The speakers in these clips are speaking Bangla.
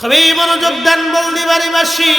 খুবই মনোযোগ দেন বলদি বাড়িবাসী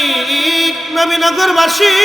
নবীনগরবাসী।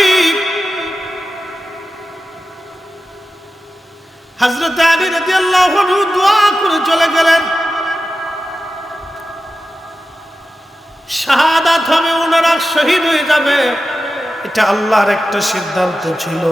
হজরত আলী রাজি আল্লাহ দোয়া করে চলে গেলেন। শাহাদাত হবে, ওনারা শহীদ হয়ে যাবে। এটা আল্লাহর একটা সিদ্ধান্ত ছিল।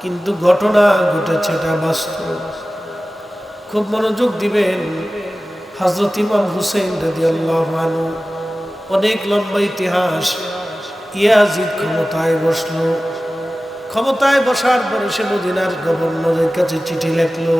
কিন্তু ঘটনা ঘটেছে, এটা বাস্তব। খুব মনোযোগ দিবেন। হজরত ইমাম হুসেন রাজি আল্লাহ অনেক লম্বা ইতিহাস ইয়াজিদ ক্ষমতায় বসল। ক্ষমতায় বসার পরে সে মদিনার গভর্নরের কাছে চিঠি লেখলো,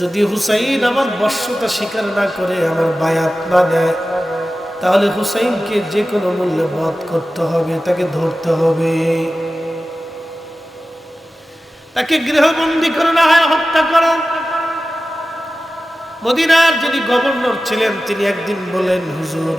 যদি হুসাইন আমার বর্ষতা স্বীকার না করে আমার বায়াত না নেয়, তাহলে হুসাইনকে যে কোনো মূল্যে বধ করতে হবে, তাকে ধরতে হবে। তাকে গৃহবন্দী করে না হয় হত্যা করো মদিনার যিনি গভর্নর ছিলেন, তিনি একদিন বলেন, হুজুর,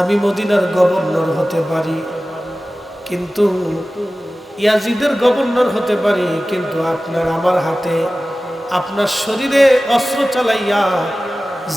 আমি মদিনার গভর্নর হতে পারি, কিন্তু ইয়াজিদের গভর্নর হতে পারি, কিন্তু আপনার আমার হাতে, আপনার শরীরে অস্ত্র চালাইয়া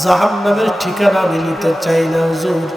জাহান নামের ঠিকানা আমি নিতে চাই না, হুজুর।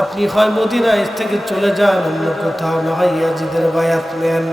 আপনি হয় মদিনায় থেকে চলে যান, অন্য কোথাও না হয় ইয়াজিদের বায়াত নেন।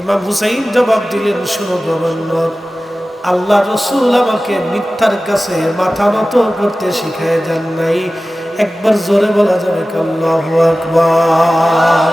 ইমাম হুসাইন জবাব দিলেন, শুনো গভর্নর আল্লাহ রসুল আমাকে মিথ্যার কাছে মাথা নত করতে শিখায় যান নাই। একবার জোরে বলা যাবে আল্লাহু আকবার।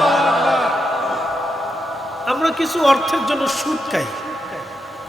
আমরা কিছু অর্থের জন্য সুদ খাই।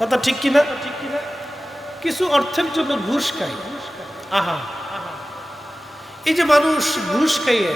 কথা ঠিক কিনা? কিছু অর্থের জন্য ঘুষ খাই। আহা। এই যে মানুষ ঘুষ খাইয়ে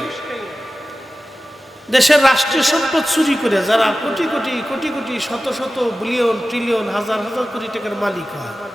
দেশের রাষ্ট্রীয় সম্পদ চুরি করে যারা কোটি কোটি কোটি কোটি, শত শত বিলিয়ন, ট্রিলিয়ন, হাজার হাজার কোটি টাকার মালিক হয়।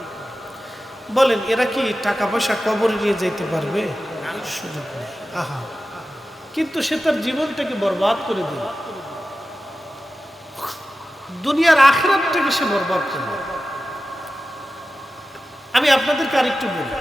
বলেন, এরা কি টাকা পয়সা কবরে নিয়ে যেতে পারবে? আহা। কিন্তু সে তার জীবনটাকে বরবাদ করে দিল। দুনিয়ার আখরাতটাকে সে বরবাদ করল। আমি আপনাদেরকে আরেকটু বলি।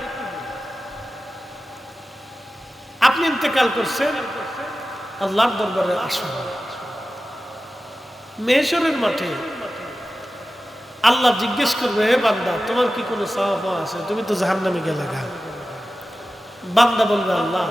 আপনি ইন্তেকাল করছেন আল্লাহর দরবারে আসুন মেহেশ্বরের মাঠে আল্লাহ জিজ্ঞেস করবে, হে বান্দা, তোমার কি কোনো সাহাব আছে? তুমি তো জাহান নামে গেলে গা। বান্দা বলবে, আল্লাহ,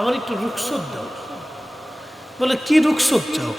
আমার একটু রুকসত দাও। বলে, কি রুকসত চাও?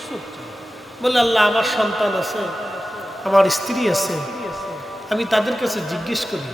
বলে, আল্লাহ, আমার সন্তান আছে, আমার স্ত্রী আছে, আমি তাদের কাছে জিজ্ঞেস করি,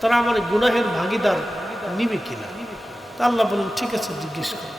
তারা আমার গুনাহের ভাগিদার নিবে কিনা? তা আল্লাহ বলুন, ঠিক আছে, জিজ্ঞেস কর।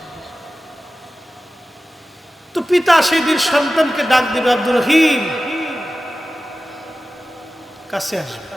তো পিতা সেদিন সন্তানকে ডাক দেবে, আব্দুর রহিম। কাছে আসবে।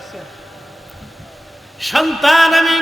সন্তান আমি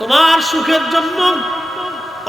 তোমার সুখের জন্য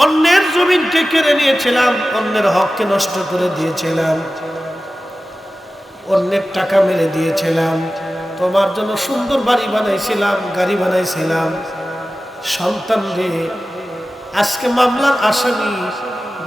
অন্যের জমিনকে কেড়ে নিয়েছিলাম, অন্যের হককে নষ্ট করে দিয়েছিলাম, অন্যের টাকা মেরে দিয়েছিলাম, তোমার জন্য সুন্দর বাড়ি বানাইছিলাম, গাড়ি বানাইছিলাম। সন্তান রে, আজকে মামলার আসামি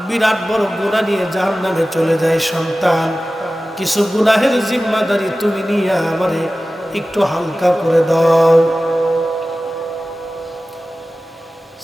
বিরাট বড় গুণা নিয়ে জাহান নামে চলে যায় সন্তান। কিছু গুনাহের জিম্মাদারি তুমি নিয়ে আমারে একটু হালকা করে দাও।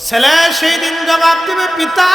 ছেলে সেই দিন জবাব দেবে, পিতা,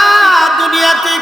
দুনিয়াতে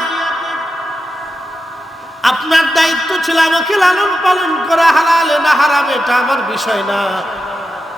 আপনার দায়িত্ব ছিল আমাকে লালন পালন করা হালালে না হারাম, এটা আমার বিষয় না।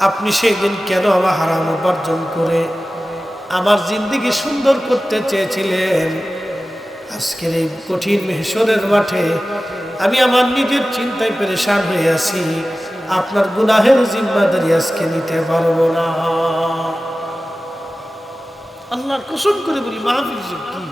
আপনি সেই দিন কেন আমার হারাম উপার্জন করে আমার জিন্দিগি সুন্দর করতে চেয়েছিলেন? আজকের এই কঠিন মেহসরের মাঠে আমি আমার নিজের চিন্তায় পেরেশান হয়ে আছি। আপনার গুনাহের জিম্মাদারি আজকে নিতে পারব না। আল্লাহর কসম করে বলি, মাহফিল কি?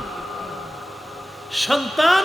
সন্তান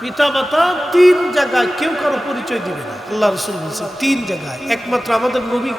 পিতা মাতা তিন জায়গায় কেউ কারও পরিচয় দিবে না। আল্লাহ রসুল বলছে, তিন জায়গায়। একমাত্র আমাদের নবী,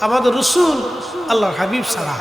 আমাদের রসুল আল্লাহ হাবিব সারা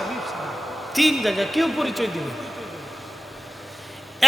তিন জায়গায় কেউ পরিচয় দিবে না।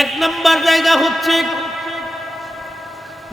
এক নম্বর জায়গা হচ্ছে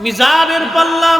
মিজানের পাল্লা।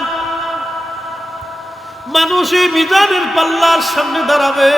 মানুষ এই মিজানের পাল্লার সামনে দাঁড়াবে।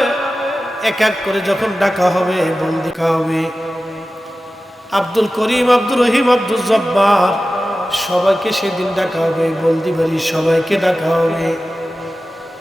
এক এক করে যখন ডাকা হবে বন্দিকা হবে। আব্দুল করিম আব্দুল রহিম আব্দুল জব্বার সবাইকে সেদিন ডাকা হবে, বন্দি বাড়ি সবাইকে ডাকা হবে।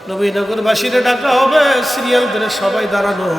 নবীনগরবাসীরা ডাকা হবে সিরিয়াল ধরে সবাই দাঁড়ানো।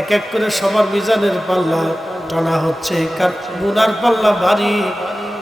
এক এক করে সবার মিজানের পাল্লা। টানা হচ্ছে, কার গুনার পাল্লা ভারী,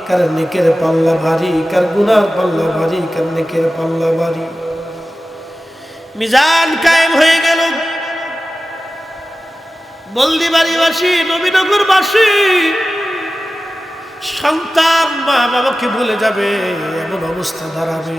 কার নেকের পাল্লা ভারী, কার গুনার পাল্লা ভারী, কার নেকের পাল্লা ভারী। মিজান কায়েম হয়ে গেল। বলদিবাড়িবাসী নবীনগরবাসী, সন্তান মা বাবাকে ভুলে যাবে, এমন অবস্থা দাঁড়াবে।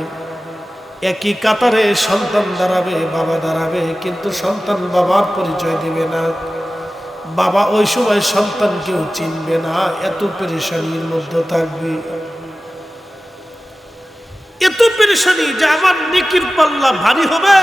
একই কাতারে সন্তান দাঁড়াবে, বাবা দাঁড়াবে, কিন্তু সন্তান বাবার পরিচয় দেবে না। বাবা ওই সময় সন্তান কেউ চিনবে না, এত পেরেশানির মধ্যে থাকবে। এত পেরেশানি যে আমার নেকির পাল্লা ভারী হবে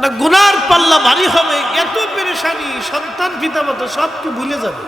না গুনার পাল্লা ভারী হবে, এত পেরেশানি সন্তান পিতা মতো সবকে ভুলে যাবে।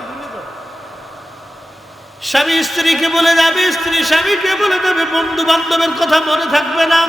স্বামী স্ত্রীকে বলে যাবে, স্ত্রী স্বামীকে বলে দেবে বন্ধু বান্ধবের কথা মনে থাকবে না।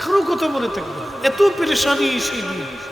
কারও কথা মনে থাকবে। এত পেরেশানি সেই দিন।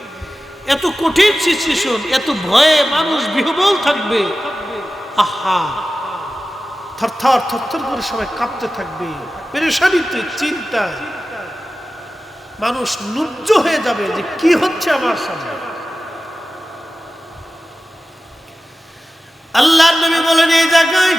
এত কঠিন সিচুয়েশন এত ভয়ে মানুষ বিহবল থাকবে। আহা! থরথর থরথর করে সবাই কাঁপতে থাকবে। পেরেশানিতে, চিন্তায়। মানুষ নুজ্জ হয়ে যাবে যে কি হচ্ছে আমার সামনে। আল্লাহ নবী বলেন, এই জায়গায়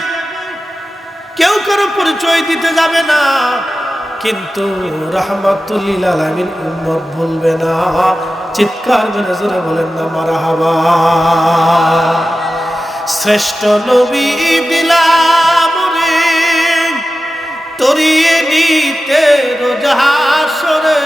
কেউ কারও পরিচয় দিতে যাবে না। কিন্তু রাহমাতুল্লিল আলামিন উম্মত বলবে না। চিৎকার মেরে জোরে বলেন না মারা হাবা শ্রেষ্ঠ নবী দিলাম তরিয়ে নিতে রোজাহাসরে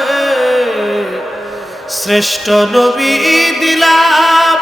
শ্রেষ্ঠ নবী দিলাম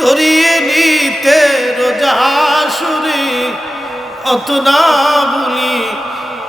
তরিয়ে নিতে রোজাহাসুরি অত না বলি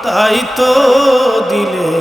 তাই তো দিলে।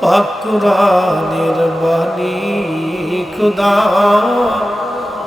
পাকুরানের বাণী, খুদা,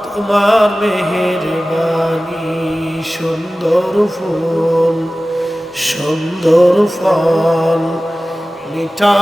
তোমার মেহের বাণী সুন্দর ফুল, সুন্দর ফল, মিঠা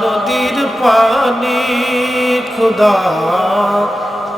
নদীর পানি, খুদা,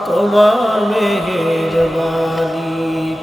তোমার মেহের বাণী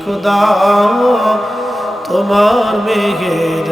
খুদা, তোমার মেহের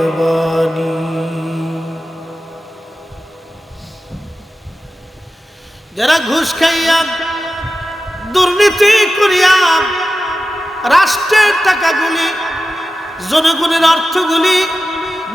যারা ঘুষ খাইয়া দুর্নীতি করিয়া রাষ্ট্রের টাকাগুলি, জনগণের অর্থগুলি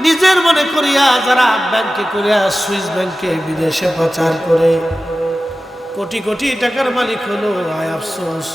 নিজের মনে করিয়া যারা ব্যাংকে করিয়া সুইস ব্যাংকে বিদেশে পাচার করে। কোটি কোটি টাকার মালিক হলো আয় আফসোস।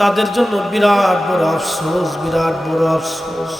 তাদের জন্য বিরাট বড় আফসোস, বিরাট বড় আফসোস।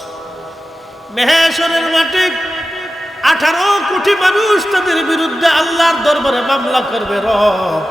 মেহেশ্বরের মাঠে আঠারো কোটি মানুষ তাদের বিরুদ্ধে আল্লাহর দরবারে মামলা করবে, রব।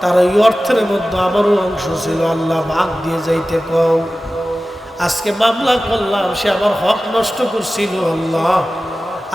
তার ওই অর্থের মধ্যে আমারও অংশ ছিল, আল্লাহ ভাগ দিয়ে যাইতে কম আজকে মামলা করলাম, সে আমার হক নষ্ট করছিল, আল্লাহ।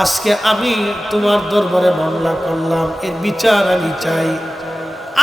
আজকে আমি তোমার দরবারে মামলা করলাম, এর বিচার আমি চাই।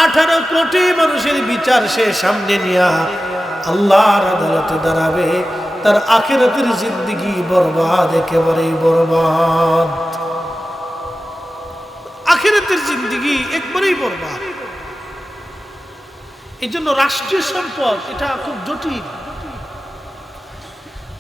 আঠারো কোটি মানুষের বিচার সে সামনে নিয়া আল্লাহর আদালতে দাঁড়াবে। তার আখেরাতের জিন্দগি বরবাদ, একেবারেই বরবাদ। আখেরাতের জিন্দগি একবারেই বরবাদ। এই জন্য রাষ্ট্রীয় সম্পদ, এটা খুব জটিল।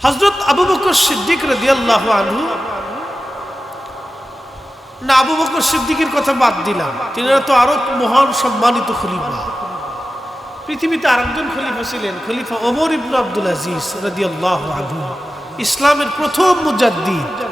হজরত আবু বকর সিদ্দিক রাদিয়াল্লাহু আনহু, না, আবু বকর সিদ্দিকের কথা বাদ দিলাম। তিনারা তো আরও মহান সম্মানিত খলিফা। পৃথিবীতে আরেকজন খলিফা ছিলেন, খলিফা ওমর ইবনু আব্দুল আজিজ রাদিয়াল্লাহু আনহু। ইসলামের প্রথম মুজাদ্দিদ।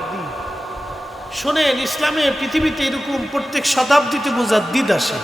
শোনেন, ইসলামে, পৃথিবীতে এরকম প্রত্যেক শতাব্দীতে মুজাদ্দিদ আসে।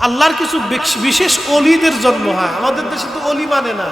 আল্লাহর কিছু বেশ- বিশেষ অলিদের জন্ম হয়। আমাদের দেশে তো অলি মানে না।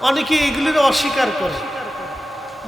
অনেকে এগুলির অস্বীকার করে।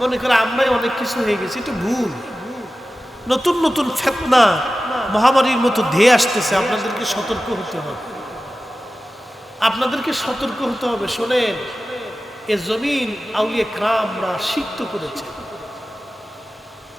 মনে করে আমরাই অনেক কিছু হয়ে গেছি, এটা ভুল। নতুন নতুন ফেতনা মহামারীর মতো ধেয়ে আসতেছে, আপনাদেরকে সতর্ক হতে হবে। আপনাদেরকে সতর্ক হতে হবে, শোনেন, এ জমিন আউলিয়ে ক্রামরা সিক্ত করেছে।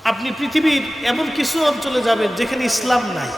আপনি পৃথিবীর এমন কিছু অঞ্চলে যাবেন যেখানে ইসলাম নাই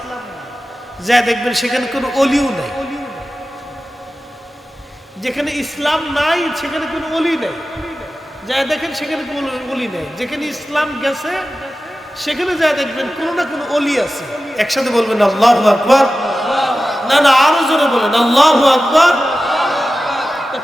যা দেখবেন সেখানে কোনো অলিও নাই। যেখানে ইসলাম নাই, সেখানে কোনো অলি নেই। যা দেখেন সেখানে কোনো অলি নেই। যেখানে ইসলাম গেছে, সেখানে যা দেখবেন কোনো না কোনো অলি আছে। একসাথে বলবেন, আল্লাহ আকবর। না না আরও জোরে বলেন আল্লাহ আকবর।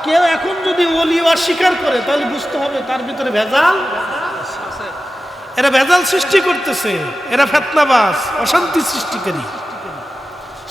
কেউ এখন যদি অলি অস্বীকার করে তাহলে বুঝতে হবে তার ভিতরে ভেজাল। এরা ভেজাল সৃষ্টি করতেছে এরা ফেতনাবাস অশান্তি সৃষ্টিকারী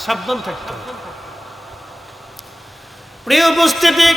সাবধান থাকতে। প্রিয় উপস্থিতি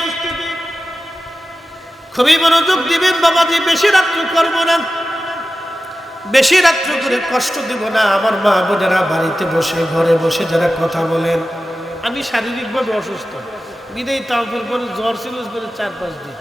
খুবই মনোযোগ দিবেন বাবাজি বেশি রাত্রি করব না। বেশি রাত্র করে কষ্ট দিব না। আমার মা বোনেরা বাড়িতে বসে, ঘরে বসে যারা কথা বলেন, আমি শারীরিকভাবে অসুস্থ। বিদায় তাওফের পরে জ্বর ছিল করে চার পাঁচ দিন।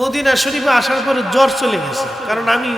মদিনা শরীফে আসার পরে জ্বর চলে গেছে। কারণ আমি,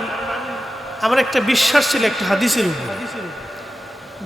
আমার একটা বিশ্বাস ছিল একটা হাদিসের উপর,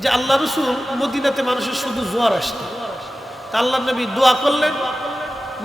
যে আল্লাহ রসুল মদিনাতে মানুষের শুধু জ্বর আসতো। তা আল্লাহ নবী দোয়া করলেন,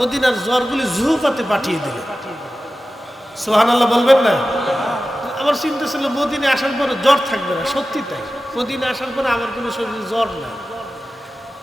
মদিনার জ্বরগুলি জুহুফাতে পাঠিয়ে দিলেন। সোহান আল্লাহ বলবেন না? আমার চিন্তা ছিল মদিনে আসার পরে জ্বর থাকবে না। সত্যি তাই। মদিনে আসার পরে আমার কোনো শরীরে জ্বর নাই।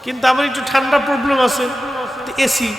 কিন্তু আমার একটু ঠান্ডা প্রবলেম আছে এসি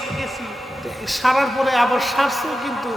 সারার পরে আবার সারছেও কিন্তু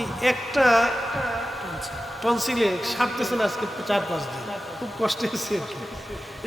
এই একটা টনসিলে সারতেছে না আজকে চার পাঁচ দিন। খুব কষ্ট হচ্ছে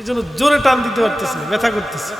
এই জন্য জোরে টান দিতে পারতেছে না, ব্যথা করতেছে।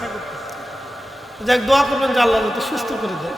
যাক, দোয়া করবেন যে আল্লাহ সুস্থ করে দেয়।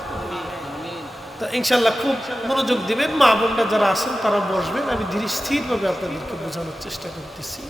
তো ইনশাল্লাহ খুব মনোযোগ দিবেন। মা বোনরা যারা আছেন, তারা বসবেন। আমি ধীরে স্থিরভাবে আপনাদেরকে বোঝানোর চেষ্টা করতেছি।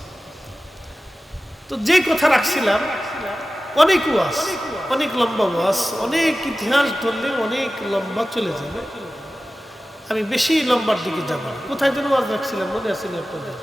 তো যে কথা রাখছিলাম, অনেক ওয়াজ, অনেক লম্বা ওয়াজ, অনেক ইতিহাস ধরলে অনেক লম্বা চলে যাবে। আমি বেশি লম্বার দিকে যাব কোথায় যেন ওয়াজ রাখছিলাম, মনে আছেন আপনাদের?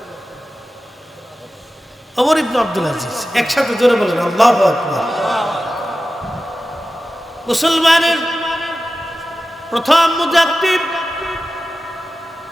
অমর ইবনু আব্দুল আজিজ, একসাথে জোরে বলেন, আল্লাহ মুসলমানের প্রথম মুজাদ্দিদ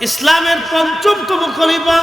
ইসলামের পঞ্চমতম খলিফা,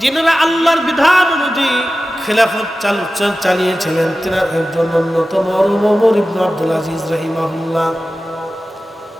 যিনারা আল্লাহর বিধান অনুযায়ী খেলাফত চালু চালিয়েছিলেন, তেনার একজন অন্যতম ওমর ইবনু আব্দুল আজিজ রহিমাহুল্লাহ।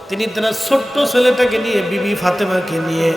তিনি তেনার ছোট্ট ছেলেটাকে নিয়ে, বিবি ফাতেমাকে নিয়ে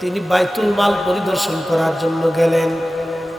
তিনি বাইতুল মাল পরিদর্শন করার জন্য গেলেন।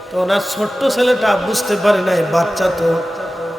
তো ওনার ছোট্ট ছেলেটা বুঝতে পারে নাই, বাচ্চা তো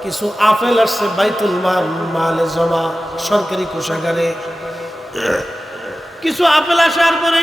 কিছু আপেল আসছে বাইতুল মাল জমা, সরকারি কোষাগারে। কিছু আপেল আসার পরে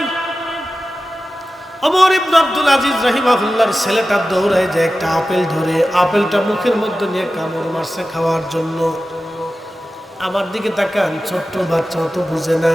অমর ইবন আব্দুল আজিজ রাহিমাহুল্লার ছেলেটা দৌড়ায় যে একটা আপেল ধরে। আপেলটা মুখের মধ্যে নিয়ে কামড় মারছে খাওয়ার জন্য। আমার দিকে তাকান, ছোট্ট বাচ্চা অত বুঝে না।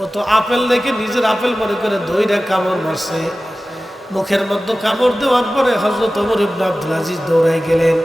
ও তো আপেল দেখে নিজের আপেল মনে করে দইটা কামড় মারছে। মুখের মধ্যে কামড় দেওয়ার পরে হজরত অমর ইবন আব্দুল আজিজ দৌড়ায় গেলেন।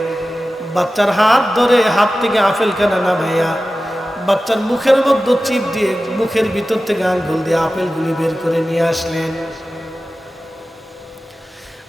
বাচ্চার হাত ধরে হাত থেকে আপেল কেনা নামাইয়া বাচ্চার মুখের মধ্যে চিপ দিয়ে মুখের ভিতর থেকে আঙ্গুল দিয়ে আপেলগুলি বের করে নিয়ে আসলেন।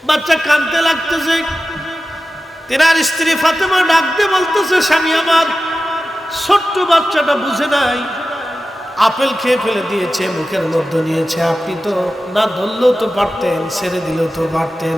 বাচ্চা কানতে লাগতেছে। তেনার স্ত্রী ফাতেমা ডাকতে বলতেছে, স্বামী আমার, ছোট্ট বাচ্চাটা বুঝে নাই। আপেল খেয়ে ফেলে দিয়েছে, মুখের মধ্যে নিয়েছে। আপনি তো না ধরলেও তো পারতেন, ছেড়ে দিলেও তো পারতেন।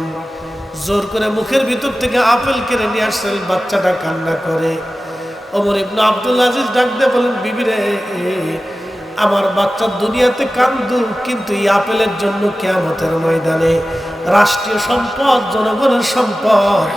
জোর করে মুখের ভিতর থেকে আপেল কেড়ে নিয়ে আসছেন, বাচ্চাটা কান্না করে। অমর ইবনু আব্দুল আজিজ ডাক দিয়ে বলেন বিবিরে আমার বাচ্চা দুনিয়াতে কান্দু কিন্তু এই আপেলের জন্য কেয়ামতের ময়দানে রাষ্ট্রীয় সম্পদ, জনগণের সম্পদ,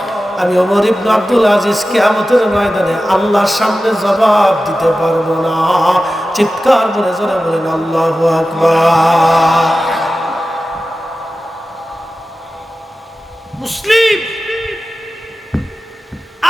আমি অমর ইবনু আব্দুল আজিজ কেয়ামতের ময়দানে আল্লাহর সামনে জবাব দিতে পারব না। চিৎকার করে জোরে বলেন, আল্লাহ আকবার। মুসলিম।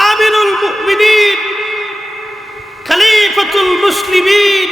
আমিরুল মুমিনিন, খলিফাতুল মুসলিমিন।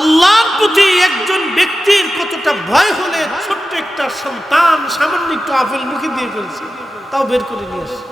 আল্লাহর প্রতি একজন ব্যক্তির কতটা ভয় হলে ছোট্ট একটা সন্তান সামান্য একটু আপেল মুখে দিয়ে ফেলছে, তাও বের করে নিয়ে আসে।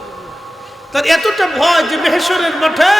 তার এতটা ভয় যে মেহেশ্বরের মাঠে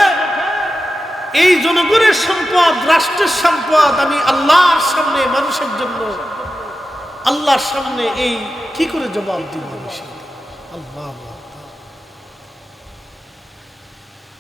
এই জনগণের সম্পদ, রাষ্ট্রের সম্পদ আমি আল্লাহর সামনে মানুষের জন্য আল্লাহর সামনে এই কি করে জবাব দিব আল্লাহ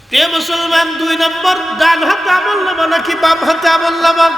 প্রিয় মুসলমান, দুই নম্বর, ডান হাতে আমল নামা নাকি বাম হাতে আমল নামা?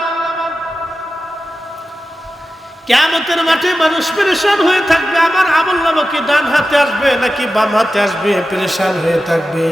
কেমতের মাঠে মানুষ পেরেশান হয়ে থাকবে আমার আমল নামা কি ডান হাতে আসবে নাকি বাম হাতে আসবে? পেরেশান হয়ে থাকবে।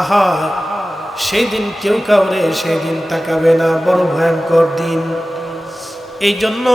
আহা, সেই দিন কেউ কাউরে সেই দিন তাকাবে না, বড় ভয়ঙ্কর দিন। এই জন্য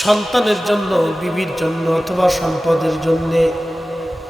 সন্তানের জন্য, বিবির জন্য অথবা সম্পদের জন্যে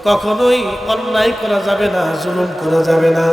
কখনোই অন্যায় করা যাবে না, জুলুম করা যাবে না।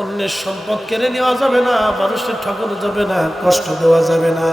অন্যের সম্পদ কেড়ে নেওয়া যাবে না, মানুষের ঠকানো যাবে না, কষ্ট দেওয়া যাবে না।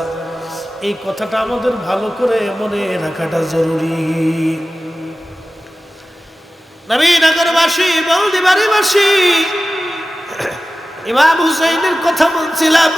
এই কথাটা আমাদের ভালো করে মনে রাখাটা জরুরি। ইমাম হুসাইনের কথা বলছিলাম।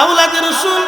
আউলাদের রসুল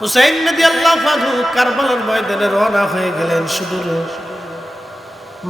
হুসাইন নদী আল্লাহ ফাধু কারবালার ময়দানে রওনা হয়ে গেলেন সুদূর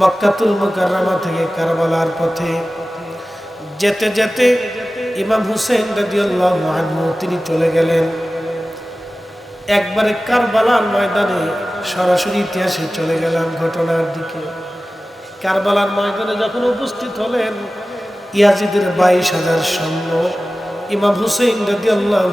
মক্কাতুল মুকাররমা থেকে কারবালার পথে। যেতে যেতে ইমাম হুসেন রাদিয়াল্লাহু আনহু তিনি চলে গেলেন। একবারে কারবালার ময়দানে সরাসরি ইতিহাসে চলে গেলাম ঘটনার দিকে। কারবালার ময়দানে যখন উপস্থিত হলেন, ইয়াজিদের বাইশ হাজার সৈন্য ইমাম হুসেন রাজি আল্লাহ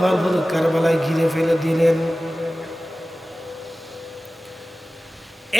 কারবালায় ঘিরে ফেলে দিলেন।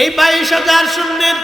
এই বাইশ হাজার সৈন্যের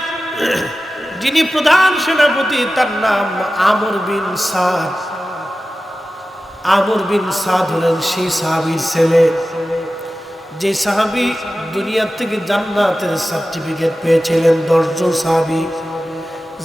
যিনি প্রধান সেনাপতি, তার নাম আমর বিন সাদ। আমর বিন সাদ হলেন সেই সাহাবির ছেলে, যে সাহাবি দুনিয়ার থেকে জান্নাতের সার্টিফিকেট পেয়েছিলেন, দশজন সাহাবি,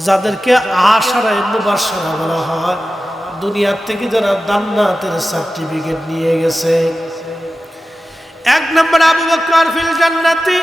যাদেরকে আশারায় মুবাসারা বলা হয়। দুনিয়ার থেকে যারা জান্নাতের সার্টিফিকেট নিয়ে গেছে। এক নম্বর আবু বকর ফিল জান্নাতি,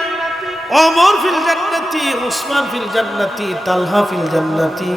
ওমর ফিল জান্নাতি, উসমান ফিল জান্নাতি, তালহা ফিল জান্নাতি,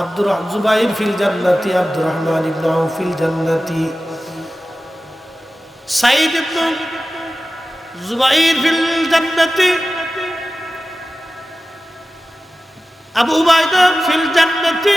আব্দুর জুবাইর ফিল জান্নাতি, আব্দুর রহমান ইবনে ফিল জান্নাতি। সাইদ ইবনে জুবাইর ফিল জান্নাতি, আবু উবাইদা ফিল জান্নাতি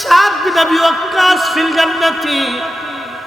সাদ বিন আবি ওয়াক্কাস ফিল জান্নাতি।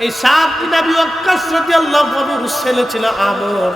এই সাদ বিন আবি ওয়াক্কাস রাদিয়াল্লাহু আনহুর ছেলে ছিল আমর।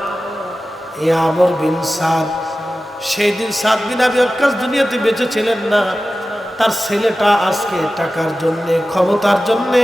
এই আমর বিন সাদ, সেই দিন সাদ বিন আবি ওয়াক্কাস দুনিয়াতে বেঁচে ছিলেন না। তার ছেলেটা আজকে টাকার জন্যে, ক্ষমতার জন্যে,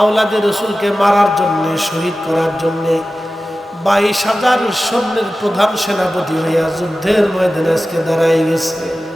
আওলাদের রসুলকে মারার জন্যে, শহীদ করার জন্যে, বাইশ হাজার সৈন্যের প্রধান সেনাপতি হইয়া যুদ্ধের ময়দানে আজকে দাঁড়াই গেছে।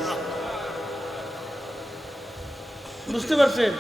বুঝতে পারছেন?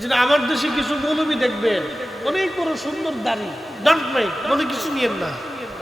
যে আমার দেশে কিছু মৌলবী দেখবেন। অনেক বড় সুন্দর দাড়ি। ডন্ট মাইন্ড মনে কিছু নিয়েন না।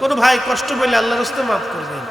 কোনো ভাই কষ্ট পেলে আল্লাহ রাস্তে মাফ করবেন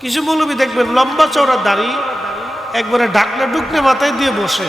কিছু মৌলবী দেখবেন, লম্বা চওড়া দাড়ি, একবারে ঢাকনা ডুকনে মাথায় দিয়ে বসে।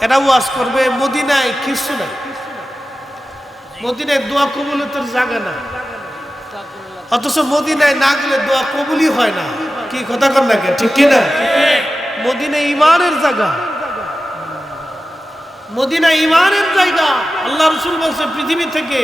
এটা ওয়াজ করবে, মদিনায় কিছু নাই। মদিনায় দোয়া কবুলতের জায়গা না। অথচ মদিনায় না গেলে দোয়া কবুলই হয় না। কি কথা কর না ঠিক কিনা? মদিনা ইমানের জায়গা। মদিনা ইমানের জায়গা। আল্লাহ রসুল বলছে পৃথিবী থেকে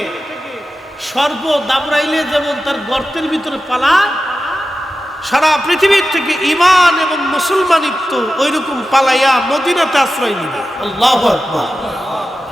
সর্ব দাবরাইলে যেমন তার গর্তের ভিতরে পালা সারা পৃথিবীর থেকে ইমান এবং মুসলমানিত্ব ওই রকম পালাইয়া মদিনাতে আশ্রয় নিবে। আল্লাহ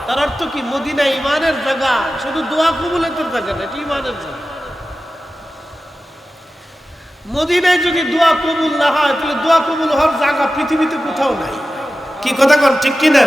তার অর্থ কি? মদিনা ইমানের জায়গা শুধু দোয়া কবুলের জায়গা না এটা ইমানের জায়গা। মদিনায় যদি দোয়া কবুল না হয়, তাহলে দোয়া কবুল হওয়ার জায়গা পৃথিবীতে কোথাও নাই। কি কথা কন, ঠিক কিনা?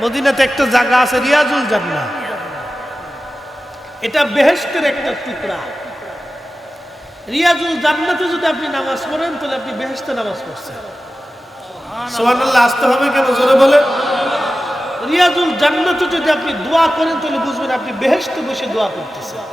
মদিনাতে একটা জায়গা আছে, রিয়াজুল জান্নাহ। এটা বেহেশতের একটা টুকরা। রিয়াজুল জান্নাতে যদি আপনি নামাজ পড়েন, তাহলে আপনি বেহেশতে নামাজ পড়ছেন। সুবহানাল্লাহ, আসতে হবে কেন? জোরে বলে। রিয়াজুল জান্নাতে যদি আপনি দোয়া করেন, তাহলে বুঝবেন আপনি বেহেশতে বসে দোয়া করতেছেন।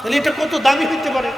তাহলে এটা কত দামি হইতে পারে?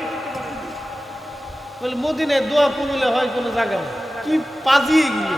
বলে মদিনায় দোয়া কবুলে হয় কোনো জায়গা নেই। কি পাজিয়ে গিয়ে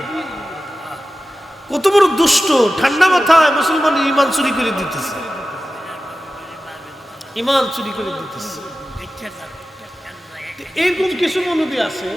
কত বড় দুষ্ট, ঠান্ডা মাথায় মুসলমানের ইমান চুরি করে দিতেছে। ইমান চুরি করে দিতেছে। এইরকম কিছু মনোবী আছে,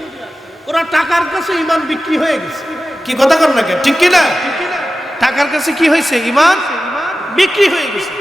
ওরা টাকার কাছে ইমান বিক্রি হয়ে গেছে। কি কথা কর না ঠিক কি না টাকার কাছে কি হয়েছে? ইমান বিক্রি হয়ে গেছে।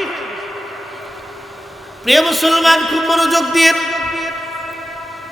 প্রিয় মুসলমান, খুব মনোযোগ দিয়ে।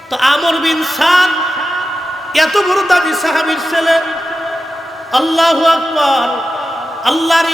তো আমর বিন সাদ, এত বড় দাবি সাহাবির ছেলে, আল্লাহ আকবর, আল্লাহর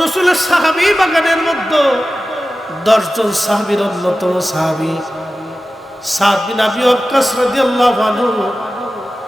রসুলের সাহাবি বাগানের মধ্যে দশজন সাহাবির অন্যতম সাহাবি। সাত বিন আবি অক্কাস রাদিয়াল্লাহু আনহু,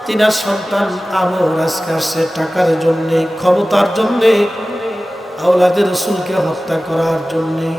তিনার সন্তান আমর, আজকে আসছে টাকার জন্যে, ক্ষমতার জন্যে, আওলাদের রসুলকে হত্যা করার জন্যে।